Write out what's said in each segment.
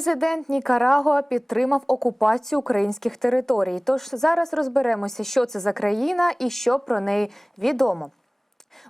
Президент Нікарагуа підтримав окупацію українських територій. Тож зараз розберемося, що це за країна і що про неї відомо.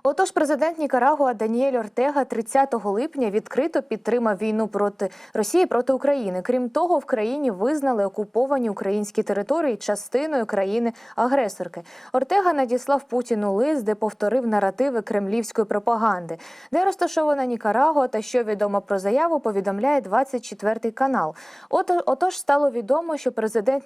Отож, президент Нікарагуа Даніель Ортега 30 липня відкрито підтримав війну проти Росії проти України. Крім того, в країні визнали окуповані українські території частиною країни-агресорки. Ортега надіслав Путіну лист, де повторив наративи кремлівської пропаганди, де розташована Нікарагуа та що відомо про заяву, повідомляє 24 канал. От отож стало відомо, що президент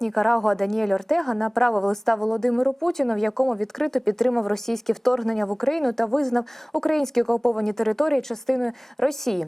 Нікарагуа Даніель Ортега направив листа Володимиру Путіну, в якому відкрито підтримав російське вторгнення в Україну та визнав українські окуповані території частиною Росії.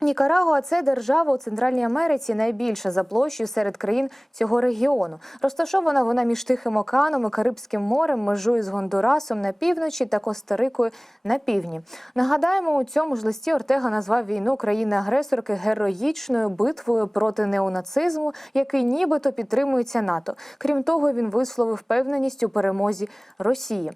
Нікарагуа – це держава у Центральній Америці, найбільша за площею серед країн цього регіону. Розташована вона між Тихим океаном і Карибським морем, межує з Гондурасом на півночі та Коста-Рикою на півдні. Нагадаємо, у цьому ж листі Ортега назвав війну країни-агресорки героїчною битвою проти неонацизму, який нібито підтримується НАТО. Крім того, він висловив впевненість у перемозі Росії.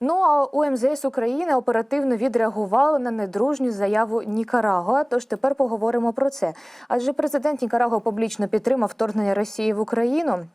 Ну а у МЗС України оперативно відреагували на недружню заяву Нікарагуа. Тож тепер поговоримо про це. Адже президент Нікарагуа публічно підтримав вторгнення Росії в Україну.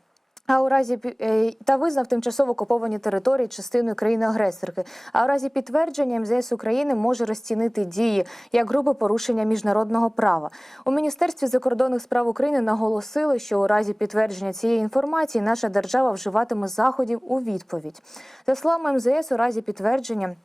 А у разі е, та визнав тимчасово окуповані території частиною країни-агресорки. А у разі підтвердження МЗС України може розцінити дії як грубе порушення міжнародного права. У міністерстві закордонних справ України наголосили, що у разі підтвердження цієї інформації наша держава вживатиме заходів у відповідь. За словами МЗС, у разі підтвердження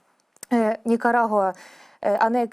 е, Нікарагуа. Е,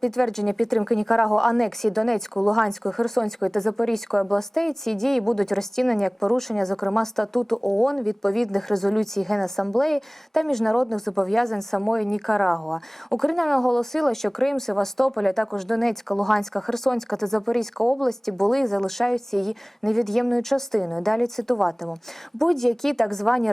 підтвердження підтримки Нікарагуа анексії Донецької, Луганської, Херсонської та Запорізької областей. Ці дії будуть розцінені як порушення, зокрема статуту ООН, відповідних резолюцій Генасамблеї та міжнародних зобов'язань самої Нікарагуа. Україна наголосила, що Крим, Севастополь, а також Донецька, Луганська, Херсонська та Запорізька області були і залишаються її невід'ємною частиною. Далі цитуватиму будь-які так звані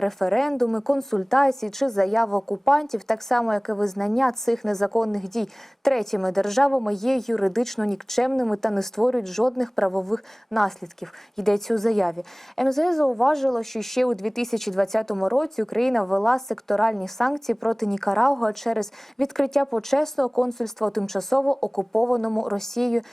референдуми, консультації чи заяви окупантів, так само як і визнання цих незаконних дій третіми державами, є юридично нікчемними та не створюють жодних правових наслідків. Йдеться у заяві. МЗС зауважило, що ще у 2020 році Україна ввела секторальні санкції проти Нікарагуа через відкриття почесного консульства у тимчасово окупованому Росією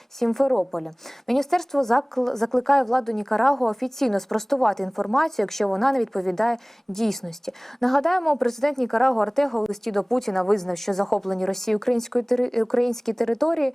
Сімферополі. Міністерство закл- закликає владу Нікарагуа офіційно спростувати інформацію, якщо вона не відповідає дійсності. Нагадаємо, президент Нікарагуа Артега у листі до Путіна визнав, що захоплені Росією української тери- українські території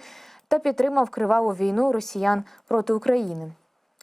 та підтримав криваву війну росіян проти України.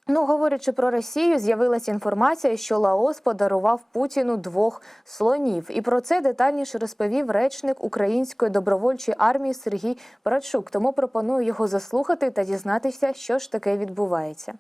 Ну, говорячи про Росію, з'явилася інформація, що Лаос подарував Путіну двох слонів. І про це детальніше розповів речник української добровольчої армії Сергій Парачук. Тому пропоную його заслухати та дізнатися, що ж таке відбувається.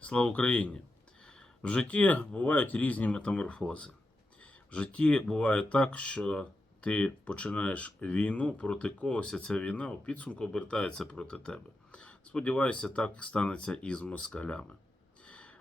Слава Україні! В житті бувають різні метаморфози. В житті буває так, що ти починаєш війну проти когось, а ця війна у підсумку обертається проти тебе. Сподіваюся, так станеться і з москалями.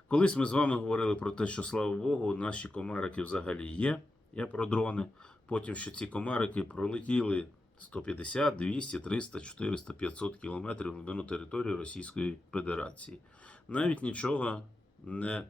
Колись ми з вами говорили про те, що слава Богу, наші комарики взагалі є. Я про дрони. Потім, що ці комарики пролетіли 150, 200, 300, 400, 500 кілометрів в глибину території Російської Федерації. Навіть нічого не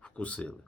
вкусили.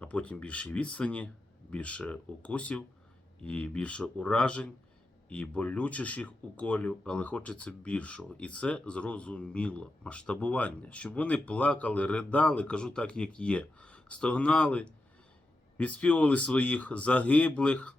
А потім більше відстані, більше укусів, і більше уражень, і болючіших уколів, але хочеться більшого. І це зрозуміло. Масштабування. Щоб вони плакали, ридали, кажу так, як є. Стогнали, відспівували своїх загиблих,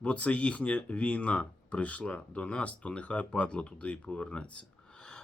бо це їхня війна прийшла до нас, то нехай падло туди і повернеться.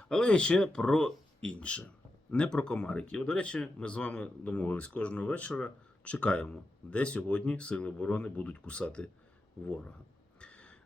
Але ще про інше. Не про комариків. До речі, ми з вами домовились кожного вечора. Чекаємо, де сьогодні Сили оборони будуть кусати ворога.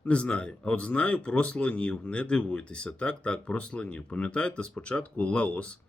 Не знаю. А от знаю про слонів. Не дивуйтеся. Так, так, про слонів. Пам'ятаєте, спочатку Лаос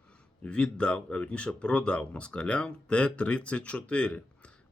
віддав, а вірніше продав москалям Т-34.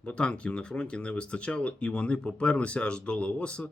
Бо танків на фронті не вистачало, і вони поперлися аж до Лаоса.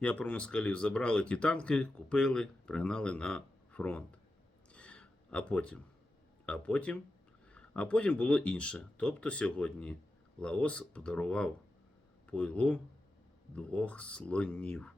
Я про москалів забрали ті танки, купили, пригнали на фронт. А потім. А потім. А потім було інше. Тобто сьогодні Лаос подарував пойлу двох слонів.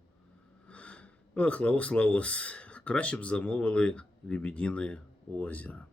Ох, Лаос, Лаос. Краще б замовили Лебедине озеро.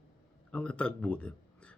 Але так буде.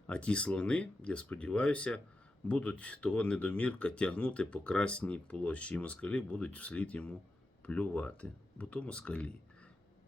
А ті слони, я сподіваюся, будуть того недомірка тягнути по красній площі. І москалі будуть вслід йому плювати. Бо то москалі.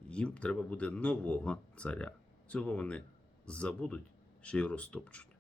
їм треба буде нового царя. Цього вони забудуть ще й розтопчуть.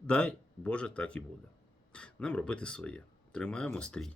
Дай Боже, так і буде. Нам робити своє. Тримаємо стрій.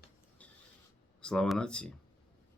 Слава нації,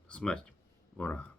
смерть ворога.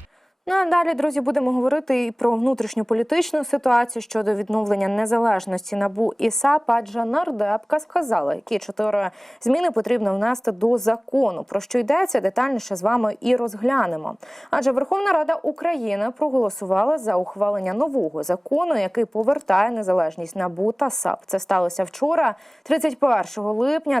Ну а далі, друзі, будемо говорити і про внутрішньополітичну ситуацію щодо відновлення незалежності НАБУ і САП, адже нардепка сказала, які чотири зміни потрібно внести до закону. Про що йдеться детальніше з вами і розглянемо. Адже Верховна Рада України проголосувала за ухвалення нового закону, який повертає незалежність НАБУ та САП. Це сталося вчора, 31 липня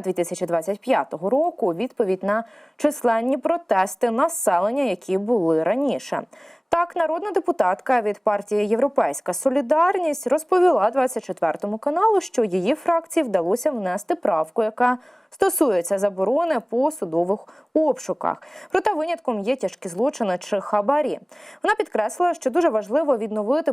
2025 року. Відповідь на численні протести населення, які були раніше. Так, народна депутатка від партії Європейська Солідарність розповіла 24 каналу, що її фракції вдалося внести правку, яка стосується заборони по судових обшуках. Проте винятком є тяжкі злочини чи хабарі. Вона підкреслила, що дуже важливо відновити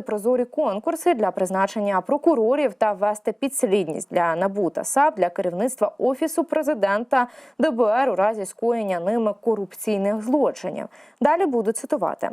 прозорі конкурси для призначення прокурорів та ввести підслідність для НАБУ та САП для керівництва офісу президента ДБР у разі скоєння ними корупційних злочинів. Далі буду цитувати.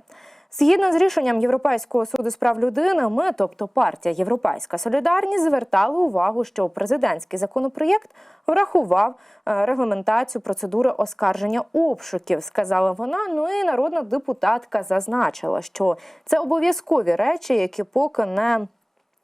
Згідно з рішенням Європейського суду з прав людини, ми, тобто партія Європейська Солідарність, звертали увагу, що президентський законопроєкт врахував е, регламентацію процедури оскарження обшуків, сказала вона. Ну і народна депутатка зазначила, що це обов'язкові речі, які поки не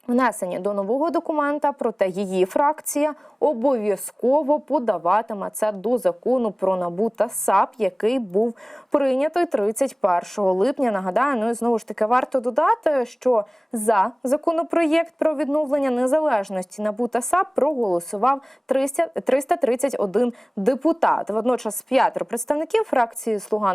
внесені до нового документа, проте її фракція обов'язково подаватиме це до закону про НАБУ та САП, який був прийнятий 31 липня. Нагадаю, ну і знову ж таки варто додати, що за законопроєкт про відновлення незалежності НАБУ та САП проголосував 300 331 депутат. Водночас п'ятеро представників фракції Слуга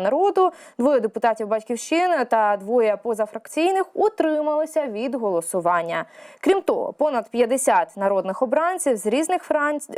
народу, двоє депутатів Батьківщини та двоє позафракційних утрималися від голосування. Крім того, понад 50 народних обранців з різних фран-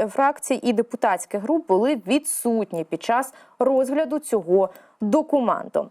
фракцій і депутатських груп були відсутні під час розгляду цього документу.